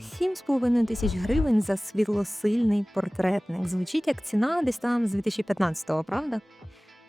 7,5 тисяч гривень за світлосильний портретник. Звучить як ціна десь там з 2015-го, правда?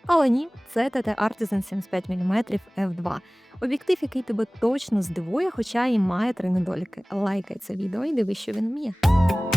Але ні, це ТТ Artisan 75 мм f2. Об'єктив, який тебе точно здивує, хоча і має три недоліки. Лайкай це відео і дивись, що він вміє. –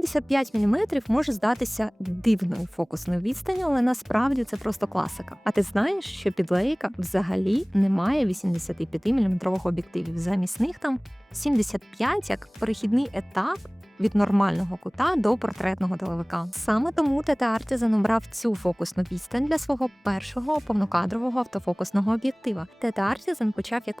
75 мм може здатися дивною фокусною відстанню, але насправді це просто класика. А ти знаєш, що під Leica взагалі немає 85 мм об'єктивів. Замість них там 75 як перехідний етап від нормального кута до портретного телевика. Саме тому TT Artisan обрав цю фокусну відстань для свого першого повнокадрового автофокусного об'єктива. TT Artisan почав як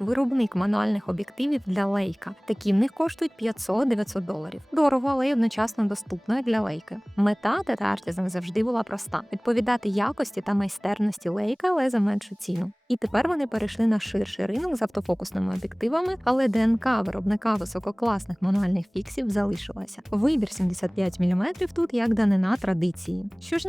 виробник мануальних об'єктивів для Leica. Такі в них коштують 500-900 доларів. Дорого, але й одночасно доступно для Leica. Мета Artisan завжди була проста: відповідати якості та майстерності Leica, але за меншу ціну. І тепер вони перейшли на ширший ринок з автофокусними об'єктивами, але ДНК виробника висококласних мануальних фіксів залишилася. Вибір 75 мм тут як данина традиції. Що ж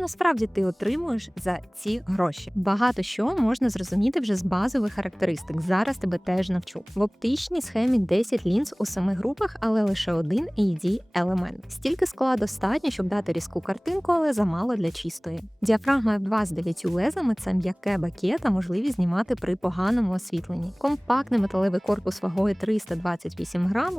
насправді ти отримуєш за ці гроші? Багато що можна зрозуміти вже з базових характеристик. Зараз тебе теж навчу. В оптичній схемі 10 лінз у семи групах, але лише один AD елемент. Стільки скла достатньо, щоб дати різку картинку, але замало для чистої. Діафрагма F2 з 9 лезами це м'яке баке та можливість знімати при поганому освітленні. Компактний металевий корпус вагою 328 грам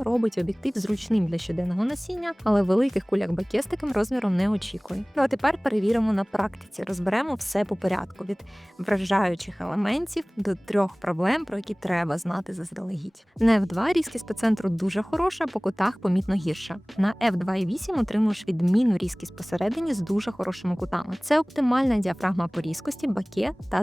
робить об'єктив зручним для щоденного носіння, але великих куляк баке з таким розміром не очікує. Ну а тепер перевіримо на практиці. Розберемо все по порядку від вражаючих елементів до трьох проблем, про які треба знати заздалегідь. На F2 різкість по центру дуже хороша, по кутах помітно гірша. На F2.8 отримуєш відмінну різкість посередині з дуже хорошими кутами. Це оптимальна діафрагма по різкості, баке та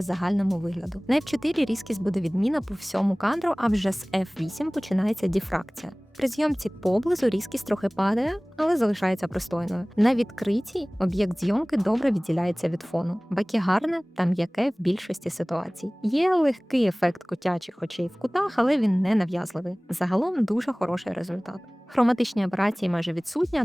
загальному вигляду. На F4 різкість буде відміна по всьому кадру, а вже з F8 починається діфракція. При зйомці поблизу різкість трохи падає, але залишається пристойною. На відкритій об'єкт зйомки добре відділяється від фону. Баке гарне та м'яке в більшості ситуацій. Є легкий ефект котячих очей в кутах, але він не нав'язливий. Загалом дуже хороший результат. Хроматичні операції майже відсутні, а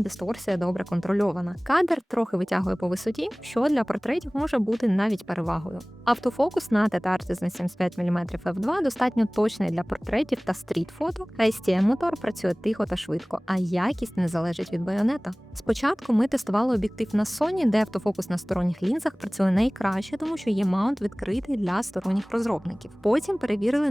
дисторсія добре контрольована. Кадр трохи витягує по висоті, що для портретів може бути навіть перевагою. Автофокус на TT Artisan 75 мм f2 достатньо точний для портретів та стріт-фото, а STM мотор працює тихо та швидко, а якість не залежить від байонета. Спочатку ми тестували об'єктив на Sony, де автофокус на сторонніх лінзах працює найкраще, тому що є маунт відкритий для сторонніх розробників. Потім перевірили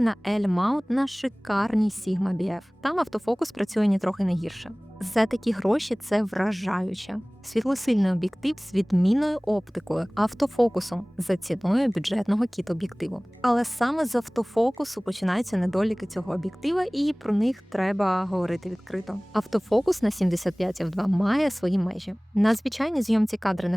на L-маунт на шикарній Sigma BF. Там автофокус працює нітрохи не гірше. За такі гроші це вражаюче. Світлосильний об'єктив з відмінною оптикою, автофокусом за ціною бюджетного кіт-об'єктиву. Але саме з автофокусу починаються недоліки цього об'єктива, і про них треба говорити відкрито. Автофокус на 75 f2 має свої межі. На звичайній зйомці кадри не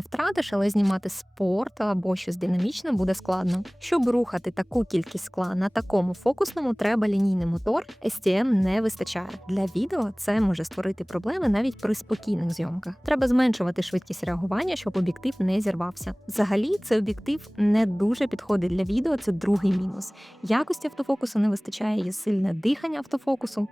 втратиш, але знімати спорт або щось динамічне буде складно. Щоб рухати таку кількість скла на такому фокусному, треба лінійний мотор. STM не вистачає. Для відео це може створити проблеми навіть при спокійних зйомках. Треба зменшувати швидкість реагування, щоб об'єктив не зірвався. Взагалі, цей об'єктив не дуже підходить для відео. Це другий мінус. Якості автофокусу не вистачає, є сильне дихання автофокусу,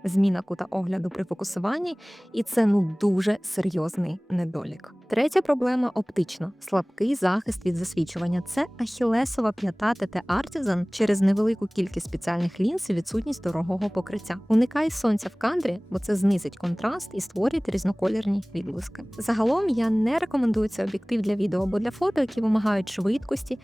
зміна кута огляду при фокусуванні, і це ну дуже серйозний недолік. Третя проблема оптична: слабкий захист від засвічування. Це ахілесова п'ята TT Artisan через невелику кількість спеціальних лінз і відсутність дорогого покриття. Уникай сонця в кадрі, бо це знизить контраст і створить різноколірні відблиски. Загалом я не рекомендую цей об'єктив для відео або для фото, які вимагають швидкості,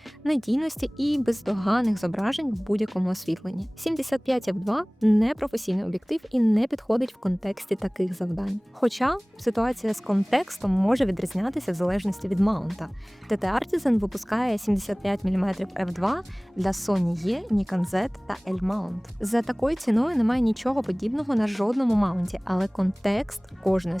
надійності і бездоганних зображень в будь-якому освітленні. 75 f2 не професійний об'єктив і не підходить в контексті таких завдань. Хоча ситуація з контекстом може відрізнятися в залежності від маунта. TT Artisan випускає 75 мм f2 для Sony E, Nikon Z та L-mount. За такою ціною немає нічого подібного на жодному маунті, але контекст кожної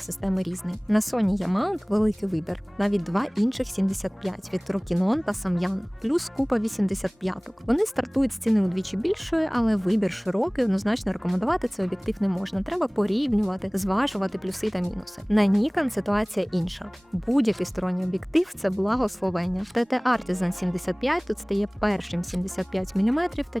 системи різний. На Sony маунт великий вибір, навіть два інших 75 від Rokinon та Samyang, плюс купа 85-ок. Вони стартують з ціни удвічі більшої, але вибір широкий, однозначно рекомендувати цей об'єктив не можна. Треба порівнювати, зважувати плюси та мінуси. На Nikon ситуація інша. Будь-який сторонній об'єктив це благословення. TT Artisan 75 тут стає першим 75 мм та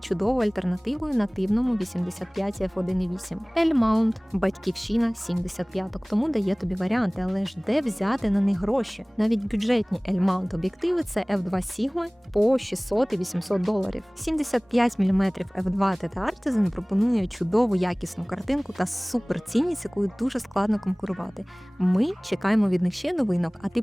чудовою альтернативою нативному 85 f1.8. L-mount, батьківщина 75 десяток, тому дає тобі варіанти, але ж де взяти на них гроші? Навіть бюджетні L-mount об'єктиви це f2 Sigma по 600 і 800 доларів. 75 мм f2 TT Artisan пропонує чудову якісну картинку та суперцінність, якою дуже складно конкурувати. Ми чекаємо від них ще новинок, а ти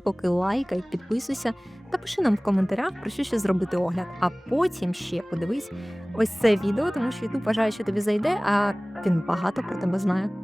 поки лайкай, підписуйся та пиши нам в коментарях про що ще зробити огляд. А потім ще подивись ось це відео, тому що YouTube вважає, що тобі зайде, а він багато про тебе знає.